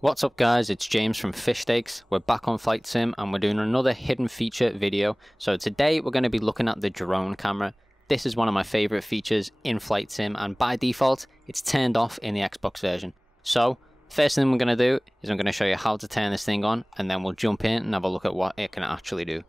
What's up guys, it's James from Fishstakes. We're back on Flight Sim and we're doing another hidden feature video. So today we're going to be looking at the drone camera. This is one of my favourite features in Flight Sim and by default it's turned off in the Xbox version. So first thing we're going to do is I'm going to show you how to turn this thing on and then we'll jump in and have a look at what it can actually do.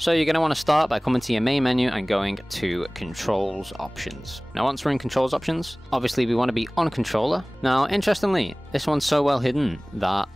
So you're going to want to start by coming to your main menu and going to controls options. Now once we're in controls options, obviously we want to be on controller. Now interestingly, this one's so well hidden that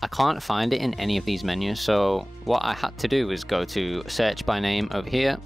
I can't find it in any of these menus. So what I had to do was go to search by name over here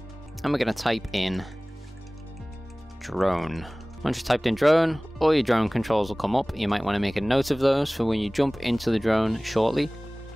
and we're going to type in drone. Once you've typed in drone, all your drone controls will come up. You might want to make a note of those for when you jump into the drone shortly.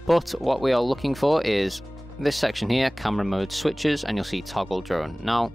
But what we are looking for is this section here, camera mode switches, and you'll see toggle drone. Now,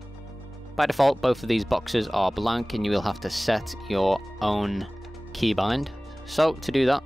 by default, both of these boxes are blank and you will have to set your own keybind. So to do that,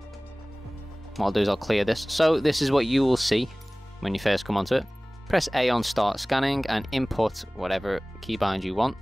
what I'll do is I'll clear this. So this is what you will see when you first come onto it. Press A on start scanning and input whatever keybind you want.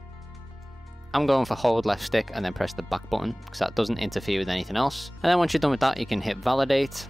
I'm going for hold left stick and then press the back button because that doesn't interfere with anything else. And then once you're done with that, you can hit validate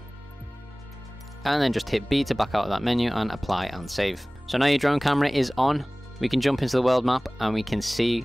and then just hit B to back out of that menu and apply and save. So now your drone camera is on, we can jump into the world map and we can see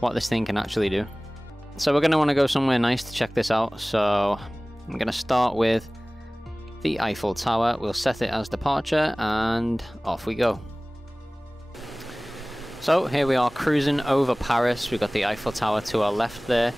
what this thing can actually do. So we're going to want to go somewhere nice to check this out, so I'm going to start with the Eiffel Tower, we'll set it as departure and off we go. So here we are cruising over Paris, we've got the Eiffel Tower to our left there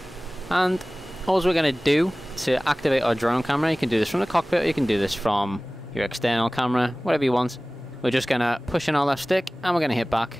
and all we're going to do to activate our drone camera, you can do this from the cockpit, you can do this from your external camera, whatever you want. We're just going to push in our left stick, and we're going to hit back.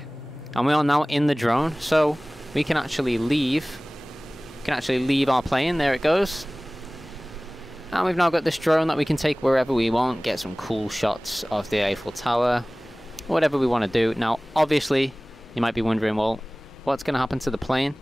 And we are now in the drone, so we can actually leave. We can actually leave our plane, there it goes. And we've now got this drone that we can take wherever we want, get some cool shots of the Eiffel Tower, whatever we want to do. Now, obviously, you might be wondering, well, what's going to happen to the plane?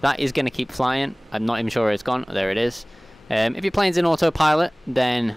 That is going to keep flying. I'm not even sure it's gone. There it is. Um, if your plane's in autopilot, then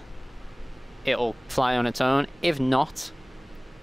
it'll fly on its own. If not,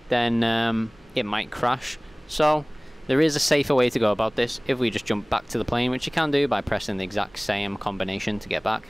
then um, it might crash. So there is a safer way to go about this if we just jump back to the plane, which you can do by pressing the exact same combination to get back.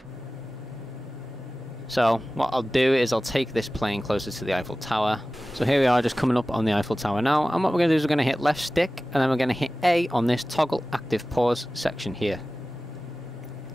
So what I'll do is I'll take this plane closer to the Eiffel Tower. So here we are just coming up on the Eiffel Tower now. And what we're going to do is we're going to hit left stick and then we're going to hit A on this toggle active pause section here.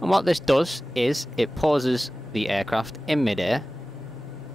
And what this does is it pauses the aircraft in midair,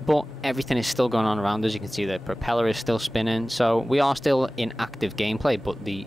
but everything is still going on around us. You can see the propeller is still spinning, so we are still in active gameplay, but the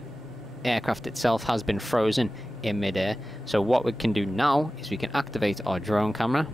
aircraft itself has been frozen in midair. So what we can do now is we can activate our drone camera,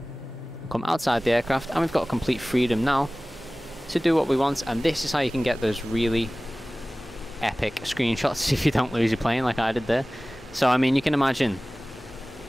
come outside the aircraft, and we've got complete freedom now to do what we want. And this is how you can get those really epic screenshots if you don't lose your plane like I did there. So I mean, you can imagine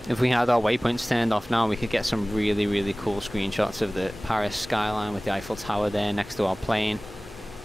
if we had our waypoints turned off now, we could get some really, really cool screenshots of the Paris skyline with the Eiffel Tower there next to our plane.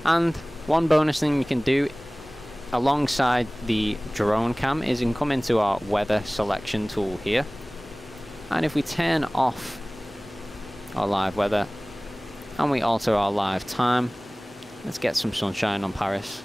And one bonus thing we can do alongside the drone cam is you can come into our weather selection tool here. And if we turn off our live weather and we alter our live time, let's get some sunshine on Paris.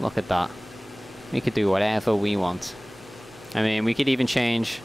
Look at that. We could do whatever we want. I mean, we could even change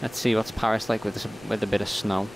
Let's see what's Paris like with this, with a bit of snow.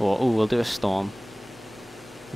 Or, oh, we'll do a storm.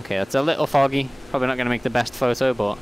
Okay, that's a little foggy. Probably not going to make the best photo, but...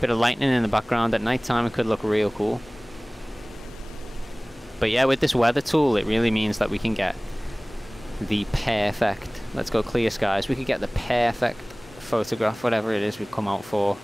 Bit of lightning in the background at night time, it could look real cool. But yeah, with this weather tool, it really means that we can get the perfect... Let's go clear skies. We could get the perfect photograph, whatever it is we've come out for.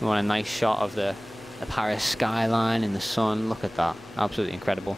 We want a nice shot of the the Paris skyline in the sun. Look at that. Absolutely incredible.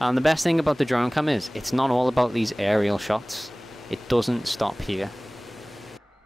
And the best thing about the drone cam is it's not all about these aerial shots. It doesn't stop here.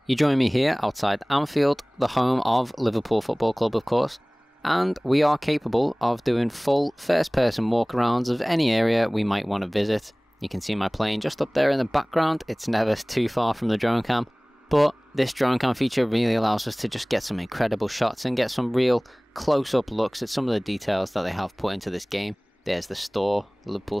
You join me here outside Anfield, the home of Liverpool Football Club of course, and we are capable of doing full first person walkarounds of any area we might want to visit. You can see my plane just up there in the background, it's never too far from the drone cam, but this drone cam feature really allows us to just get some incredible shots and get some real close-up looks at some of the details that they have put into this game. There's the store, the Liverpool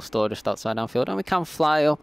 store just outside Anfield, and we can fly up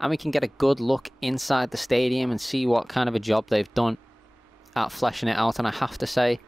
and we can get a good look inside the stadium and see what kind of a job they've done at fleshing it out. And I have to say,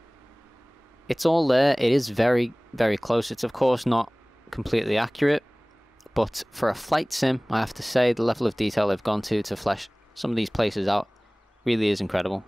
it's all there. It is very, very close. It's of course not completely accurate, But for a flight sim, I have to say the level of detail they've gone to to flesh some of these places out really is incredible.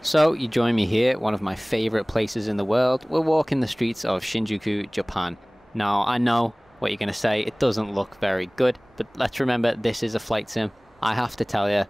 So you join me here, one of my favourite places in the world. We're walking the streets of Shinjuku, Japan. Now I know what you're going to say, it doesn't look very good, but let's remember this is a flight sim. I have to tell you,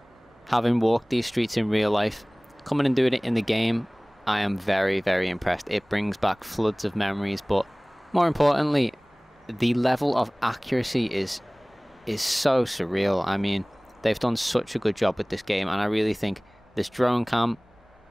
having walked these streets in real life, coming and doing it in the game, I am very, very impressed. It brings back floods of memories, but more importantly, the level of accuracy is is so surreal. I mean, they've done such a good job with this game, and I really think this drone cam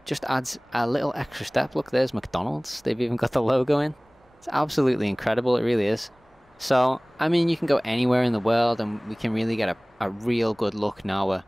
just adds a little extra step. Look, there's McDonald's. They've even got the logo in. It's absolutely incredible. It really is. So, I mean, you can go anywhere in the world, and we can really get a, a real good look now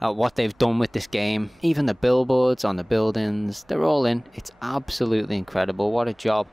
at what they've done with this game. Even the billboards on the buildings, they're all in. It's absolutely incredible. What a job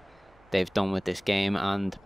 they've done with this game, and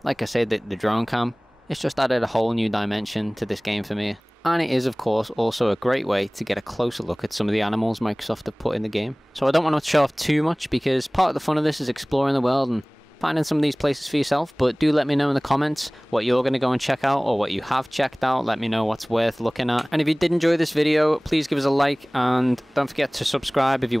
like I said, the, the drone cam, it's just added a whole new dimension to this game for me. And it is, of course, also a great way to get a closer look at some of the animals Microsoft have put in the game. So I don't want to show off too much because part of the fun of this is exploring the world and finding some of these places for yourself. But do let me know in the comments what you're going to go and check out or what you have checked out. Let me know what's worth looking at. And if you did enjoy this video, please give us a like and don't forget to subscribe if you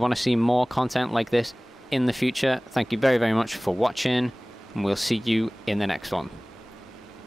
want to see more content like this in the future. Thank you very, very much for watching and we'll see you in the next one.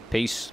Peace.